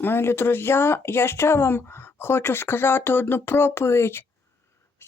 Мої друзі, я ще вам хочу сказати одну проповідь.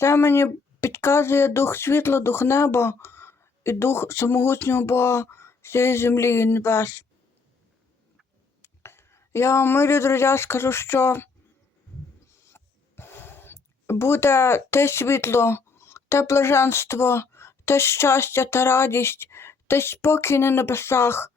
Це мені підказує дух світла, дух неба і дух самогутнього Бога всієї землі і небес. Я вам, милі друзі, скажу, що буде те світло, те блаженство, те щастя та радість, те спокій на небесах.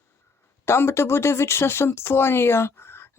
Там, де буде вічна симфонія,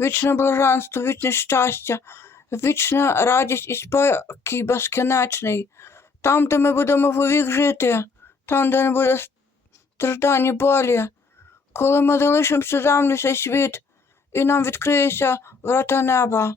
вічне блаженство, вічне щастя, вічна радість і спокій безкінечний. Там, де ми будемо повік жити, там, де не буде страждань і болі. Коли ми залишимося землю цей світ, і нам відкриється врата неба,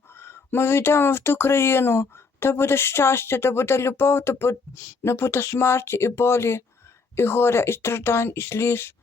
ми війдемо в ту країну, де буде щастя, де буде любов, де буде- не буде смерті і болі, і горя, і страждань, і сліз.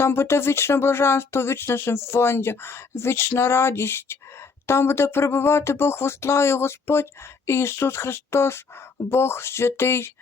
Там буде вічне блаженство, вічна симфонія, вічна радість. Там буде перебувати Бог в славі Господь і Ісус Христос, Бог святий.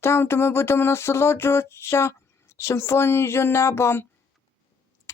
Там, де ми будемо насолоджуватися симфонією неба.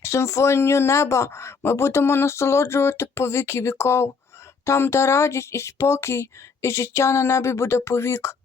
Симфонію неба ми будемо насолоджувати по віки віков. Там, де радість і спокій, і життя на небі буде повік.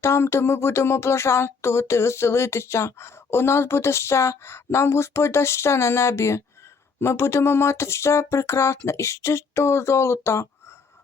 Там, де ми будемо блаженствувати, веселитися. У нас буде все, нам Господь дасть все на небі. Ми будемо мати все прекрасне із чистого золота.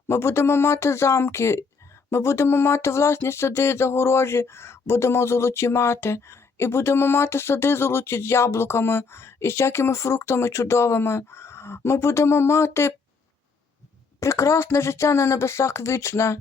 Ми будемо мати замки, ми будемо мати власні сади загорожі, будемо золоті мати. І будемо мати сади золоті з яблуками і всякими фруктами чудовими. Ми будемо мати прекрасне життя на небесах вічне,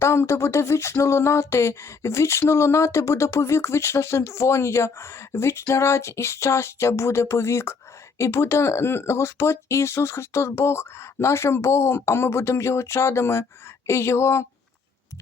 там, де буде вічно лунати, вічно лунати буде повік вічна симфонія, вічна радість і щастя буде повік. І буде Господь Ісус Христос Бог нашим Богом, а ми будемо Його чадами і Його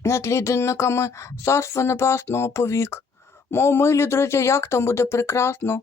наслідниками Царства Небесного повік. Мов милі друзі, як там буде прекрасно,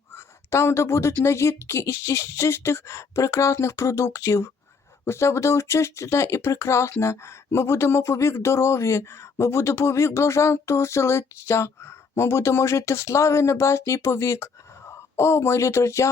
там, де будуть наїдки із чистих прекрасних продуктів. Усе буде очищене і прекрасне. Ми будемо побік здорові, ми будемо побік блаженства веселитися, ми будемо жити в славі небесній повік. О, мої друзі,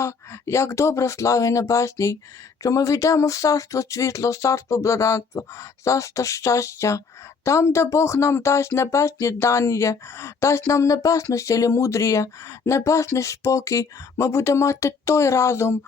як добре в славі небесній, що ми війдемо в царство світло, царство блаженства, царство щастя, там, де Бог нам дасть небесні дані, дасть нам небесну сілі мудріє, небесний спокій, ми будемо мати той разом,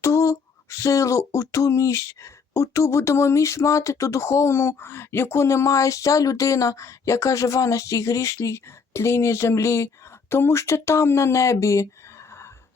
ту силу, у ту міць, у ту будемо міць мати ту духовну, яку не має вся людина, яка живе на цій грішній тлінній землі, тому що там на небі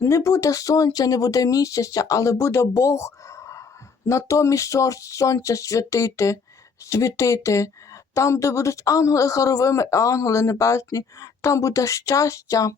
не буде сонця, не буде місяця, але буде Бог натомість сонця святити, світити. Там, де будуть ангели хоровими, ангели небесні, там буде щастя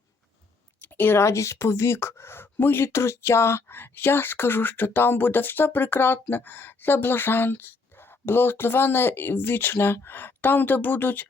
і радість повік. Милі труття, я скажу, що там буде все прекрасне, все блаженство, благословене і вічне, там, де будуть,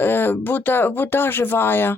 е, буде вода живая,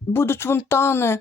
будуть фонтани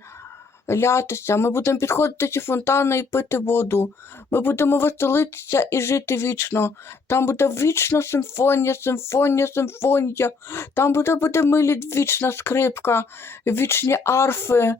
лятися. Ми будемо підходити ці фонтани і пити воду. Ми будемо веселитися і жити вічно. Там буде вічна симфонія, симфонія, симфонія. Там буде, буде милі вічна скрипка, вічні арфи.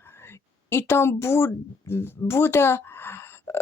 І там буде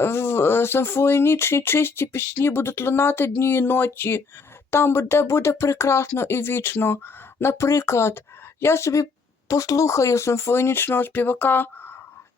е, симфонічні чисті пісні будуть лунати дні і ночі. Там буде, буде прекрасно і вічно. Наприклад, я собі послухаю симфонічного співака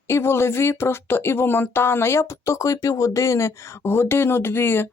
Іво Леві, просто Іво Монтана. Я послухаю півгодини, годину-дві.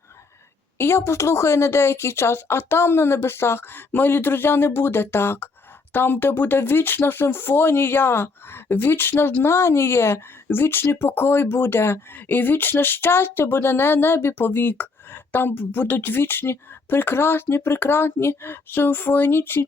І я послухаю на деякий час, а там на небесах, мої друзі, не буде так. Там, де буде вічна симфонія, вічне знання, вічний покой буде, і вічне щастя буде на небі повік. Там будуть вічні, прекрасні, прекрасні симфонічні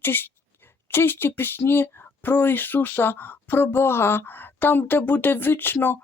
чисті пісні про Ісуса, про Бога, там, де буде вічно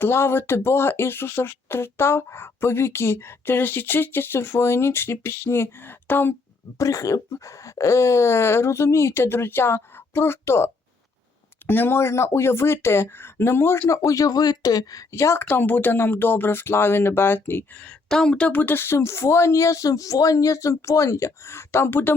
славити Бога Ісуса Христа по віки через ці чисті симфонічні пісні. Там е, розумієте, друзі, просто не можна уявити, не можна уявити, як там буде нам добре в славі небесній. Там, де буде симфонія, симфонія, симфонія. Там буде,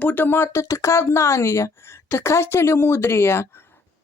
будемо мати таке знання, таке цілімудріє,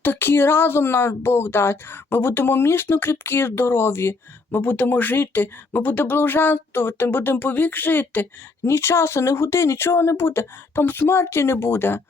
такий разом нас Бог дасть. Ми будемо міцно кріпкі і здорові. ми будемо жити, ми будемо блаженствувати, будемо повік жити. Ні часу, ні годин, нічого не буде, там смерті не буде.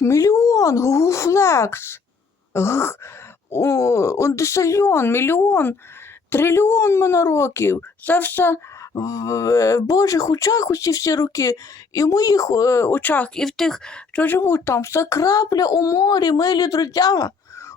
Мільйон, Google Flex, г- Ондесальйон, мільйон, трильйон мене років. Це все в в Божих очах усі всі роки, і в моїх е, очах, і в тих, що живуть там. Це крапля у морі, милі друзі.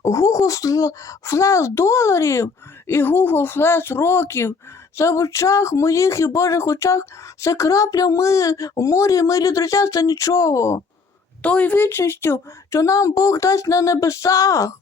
Google Flash доларів і Google Flash років. Це в очах моїх і Божих очах це крапля ми, в морі, милі друзі, це нічого. Тою вічністю, що нам Бог дасть на небесах,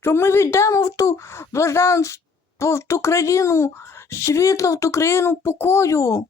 що ми війдемо в ту блаженство, в ту країну світла, в ту країну покою.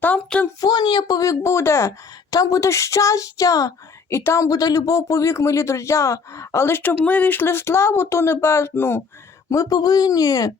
Там симфонія повік буде, там буде щастя, і там буде любов повік, милі друзі. Але щоб ми війшли в славу ту небесну, ми повинні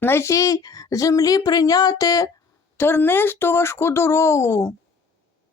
на цій землі прийняти тернисту важку дорогу.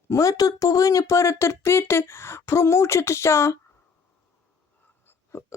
Ми тут повинні перетерпіти, промучитися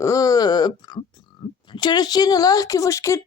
е, через ці нелегкі важкі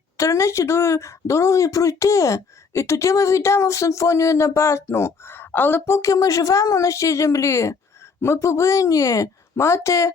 дор- дороги пройти. І тоді ми війдемо в симфонію небесну. Але поки ми живемо на цій землі, ми повинні мати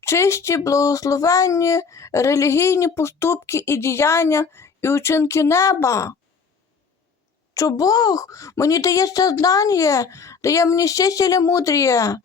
чисті, благословенні, релігійні поступки і діяння і учинки неба. Що Бог мені дає це знання, дає мені сілі мудріє,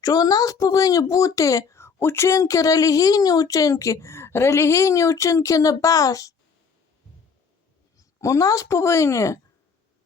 що у нас повинні бути учинки, релігійні учинки, релігійні учинки небес. У нас повинні,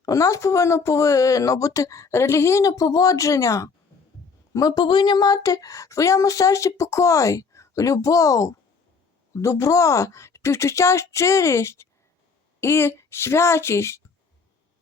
у нас повинно, повинно бути релігійне поводження. Ми повинні мати в своєму серці покой, любов, добро, співчуття, щирість і святість.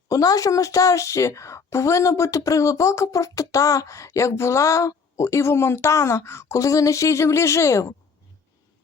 У нашому серці повинна бути приглибока простота, як була у Іво Монтана, коли він на цій землі жив.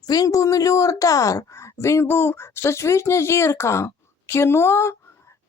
Він був мільярдер, він був всесвітня зірка, кіно,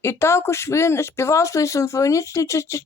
і також він співав свої симфонічні чисті.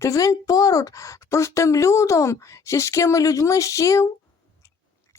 То він поруч з простим людом, сільськими людьми сів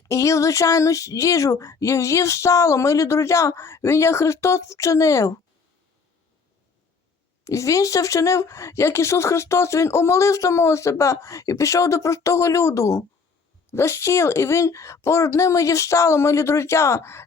і їв звичайну їжу, їв, їв сало, милі друзі, він як Христос вчинив. І він це вчинив, як Ісус Христос, Він умолив самого себе і пішов до простого люду. За стіл, і він поряд ними їв сало, милі друзі,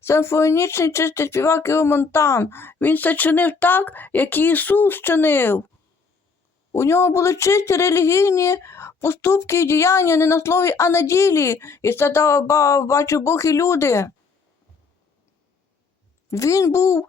симфонічний чистий співак Іо Монтан. Він це чинив так, як і Ісус чинив. У нього були чисті релігійні поступки і діяння не на слові, а на ділі. І це дав, ба- бачив Бог і люди. Він був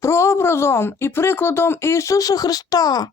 прообразом і прикладом Ісуса Христа.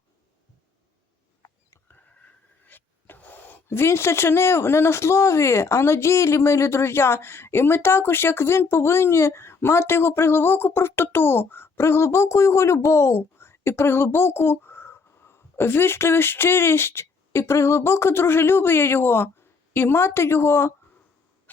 Він це чинив не на слові, а на ділі, милі друзі. І ми також, як він, повинні мати його приглибоку простоту, приглибоку його любов і приглибоку вічливість, щирість і приглибоке дружелюбія його, і мати його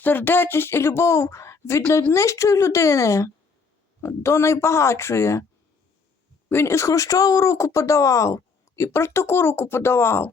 сердечність і любов від найнижчої людини до найбагатшої. Він із Хрущову руку подавав, і простаку руку подавав.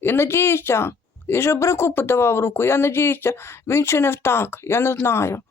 І надіюся, і жебрику подавав руку. Я надіюся, він чинив так, я не знаю.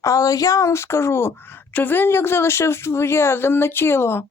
Але я вам скажу, що він, як залишив своє земне тіло,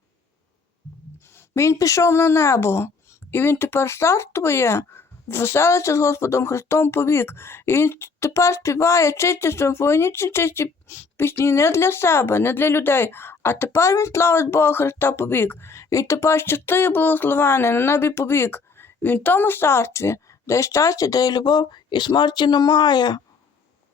він пішов на небо, і він тепер царствує, веселиться з Господом Христом повік. І він тепер співає чисті симфонічні чисті пісні не для себе, не для людей, а тепер він славить Бога Христа повік. Він тепер щастий благословений на небі повік. Він в тому царстві, де щастя, де є любов і смерті немає.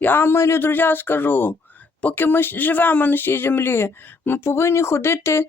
Я, милі друзі, скажу, поки ми живемо на цій землі, ми повинні ходити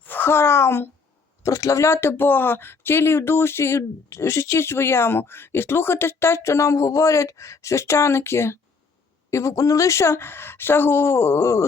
в храм, прославляти Бога в тілі і в дусі, і в житті своєму, і слухати те, що нам говорять священики. І не лише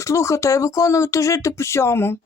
слухати, а й виконувати жити по цьому.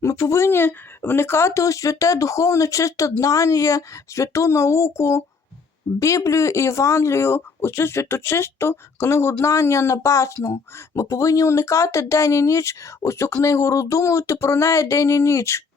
Ми повинні вникати у святе духовне чисте знання, святу науку, Біблію і Євангелію, у цю святочисту книгу знання небесну. Ми повинні уникати день і ніч у цю книгу, роздумувати про неї день і ніч.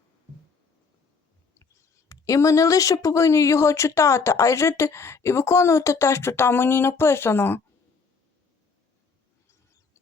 І ми не лише повинні його читати, а й жити і виконувати те, що там ній написано.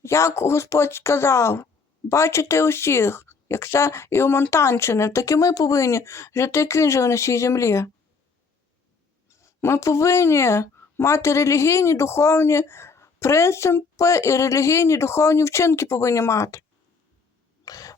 як Господь сказав, бачити усіх, як це і у Монтанщини, так і ми повинні жити, живе на цій землі. Ми повинні мати релігійні, духовні принципи і релігійні духовні вчинки повинні мати.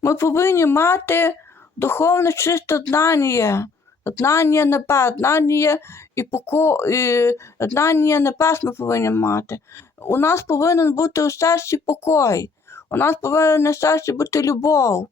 Ми повинні мати духовне чисте знання, знання небес, знання і поко... і знання небес ми повинні мати. У нас повинен бути у серці покой, у нас повинна у серці бути любов,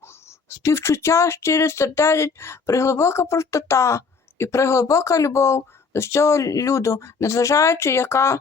співчуття, щирість, сердечність, приглибока простота і приглибока любов до всього люду, незважаючи, яка,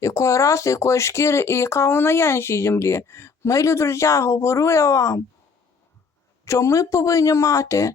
якої раси, якої шкіри і яка вона є на цій землі. Милі друзі, говорю я вам, що ми повинні мати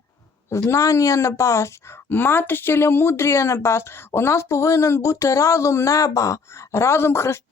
знання небес, мати сілля мудрія небес. У нас повинен бути разом неба, разом Христ...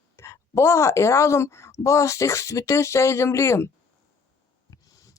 Бога і разом Бога всіх світів цієї землі.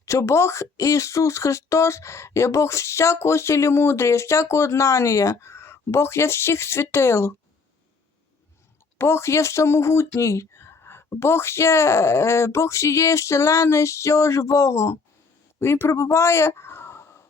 Що Бог Ісус Христос є Бог всякого сілі мудрія, всякого знання. Бог є всіх світил. Бог є всемогутній. Бог є е, Бог всієї вселеної, всього живого. Він перебуває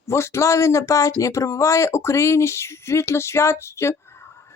в славі небесній, перебуває у країні світло святістю.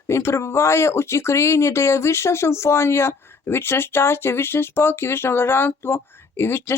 Він перебуває у цій країні, де є вічна симфонія, вічне щастя, вічний спокій, вічне блаженство і вічне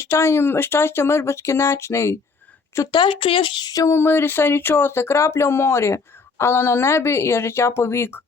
щастя, мир безкінечний. Що те, що є в цьому мирі, це нічого, це крапля в морі, але на небі є життя повік.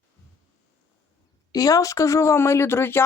Я скажу вам, милі друзі,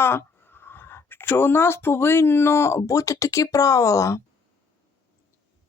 що у нас повинно бути такі правила.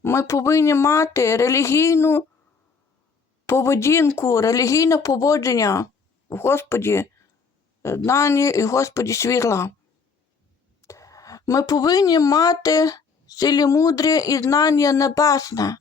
Ми повинні мати релігійну поведінку, релігійне поводження в Господі знання і Господі світла. Ми повинні мати силі мудрі і знання небесне.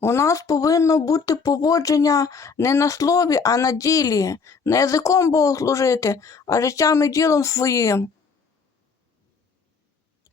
У нас повинно бути поводження не на слові, а на ділі, не язиком Богу служити, а життям і ділом своїм.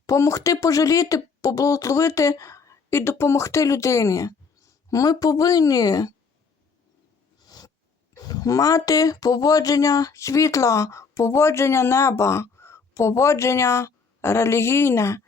Помогти пожаліти, поблагословити і допомогти людині. Ми повинні мати поводження світла, поводження неба, поводження релігійне.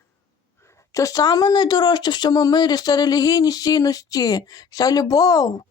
Це саме найдорожче в цьому мирі це релігійні цінності, це любов,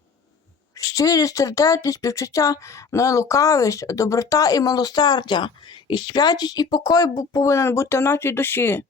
щирість, сердечність, співчуття, нелукавість, доброта і милосердя, і святість, і покой повинен бути в нашій душі.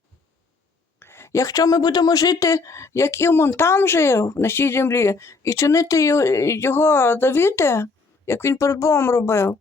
Якщо ми будемо жити, як і Монтан жив на цій землі, і чинити його завіти, як він перед Богом робив,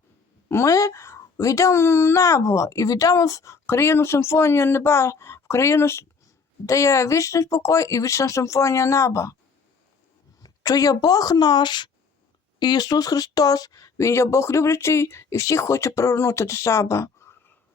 ми війдемо в небо і війдемо в країну симфонію неба, в країну, де є вічний спокій і вічна симфонія неба. Що є Бог наш, Ісус Христос, Він є Бог люблячий і всіх хоче привернути до себе.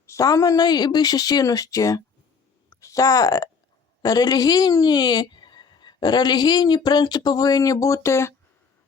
Саме найбільші цінності це релігійні, релігійні принципи повинні бути,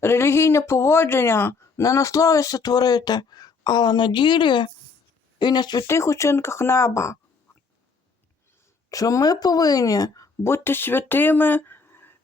релігійне поводження не на слові сотворити, але на ділі і на святих учинках неба. Що ми повинні бути святими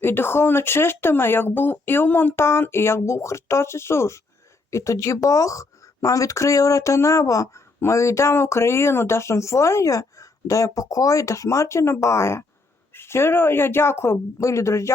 і духовно чистими, як був і Монтан, і як був Христос Ісус. І тоді Бог нам відкриє врата неба. Ми війдемо в країну, де симфонія, де є покой, де смерті небає. Щиро я дякую, милі друзі,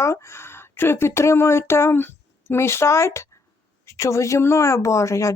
що підтримуєте мій сайт, що ви зі мною, Боже. Я,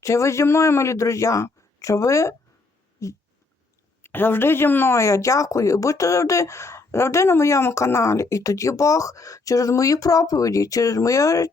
що ви зі мною, милі друзі, Чи ви завжди зі мною. Дякую. Будьте завжди, завжди на моєму каналі. І тоді Бог через мої проповіді, через моє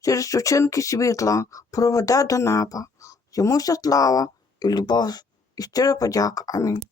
через вчинки світла проведе до неба. Йому вся слава і любов, і щира подяка. Амінь.